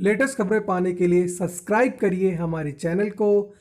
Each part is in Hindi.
लेटेस्ट खबरें पाने के लिए सब्सक्राइब करिए हमारे चैनल को।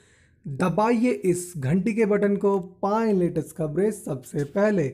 दबाइए इस घंटी के बटन को, पाएँ लेटेस्ट खबरें सबसे पहले।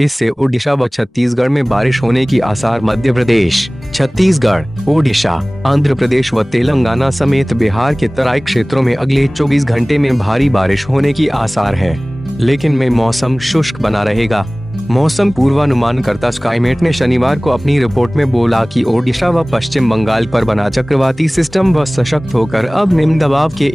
इससे ओडिशा व छत्तीसगढ़ में बारिश होने की आसार मध्य प्रदेश, छत्तीसगढ़, ओडिशा, आंध्र प्रदेश व तेलंगाना समेत बिहार के तराई क्षेत्रों में अगले 24 घंटे में भारी बारिश होने की आसार है। लेकिन में मौसम शुष्क बना रहेगा। मौसम पूर्वानुमानकर्ता स्काईमेट ने शनिवार को अपनी रिपोर्ट में बोला कि ओडिशा व पश्चिम बंगाल पर बना चक्रवाती सिस्टम व सशक्त होकर अब निम्न दबाव के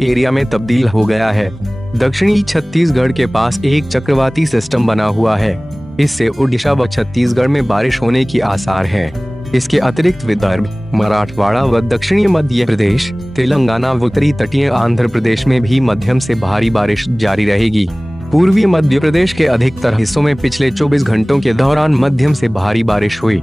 एरिया में तब्दील हो गया है। दक्षिणी छत्तीसगढ़ के पास एक चक्रवाती सिस्टम बना हुआ है। इससे ओडिशा व छत्तीसगढ़ में बारिश होने की आसार है। इसके अतिरिक्त विदर्भ, मराठवाड़ा व दक्षिणी मध्य प्रदेश, तेलंगाना व उत्तरी तटीय आंध्र प्रदेश में भी मध्यम से भारी बारिश जारी रहेगी। पूर्वी मध्य प्रदेश के अधिकतर हिस्सों में पिछले 24 घंटों के दौरान मध्यम से भारी बारिश हुई।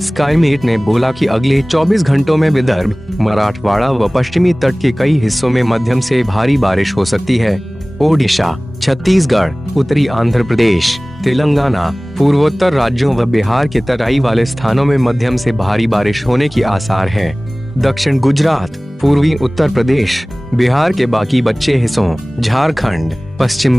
स्काईमेट ने बोला कि अगले 24 घंटों में विदर्भ, मराठवाड़ा व पश्चिमी तट के कई हिस्सों में मध्यम से भारी बारिश हो सकती है। ओडिशा, छत्तीसगढ़, उत्तरी आंध्र प्रदेश, तेलंगाना, पूर्वोत्तर राज्यों व बिहार के तराई वाले स्थानों में मध्यम से भारी बारिश होने की आसार है। दक्षिण गुजरात, पूर्वी उत्तर प्रदेश, बिहार के बाकी बच्चे हिस्सों, झारखंड पश्चिम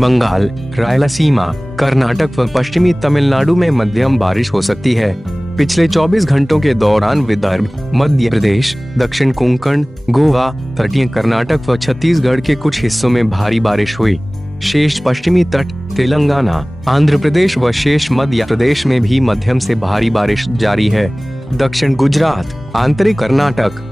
बंगाल, रायलसीमा, कर्नाटक व पश्चिमी तमिलनाडु में मध्यम बारिश हो सकती है। पिछले 24 घंटों के दौरान विदर्भ, मध्य प्रदेश, दक्षिण कोंकण, गोवा, तटीय कर्नाटक व छत्तीसगढ़ के कुछ हिस्सों में भारी बारिश हुई। शेष पश्चिमी तट, तेलंगाना, आंध्र प्रदेश व शेष मध्य प्रदेश में भी मध्यम से भारी बारिश जारी है। दक्षिण गुजरात, आंतरिक कर्नाटक,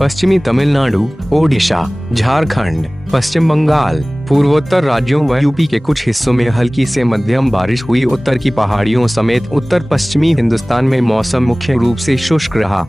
पश्चिमी तमिलनाडु, ओडिशा, झारखंड, पश्चिम बंगाल, पूर्वोत्तर राज्यों व यूपी के कुछ हिस्सों में हल्की से मध्यम बारिश हुई। उत्तर की पहाड़ियों समेत उत्तर पश्चिमी हिंदुस्तान में मौसम मुख्य रूप से शुष्क रहा।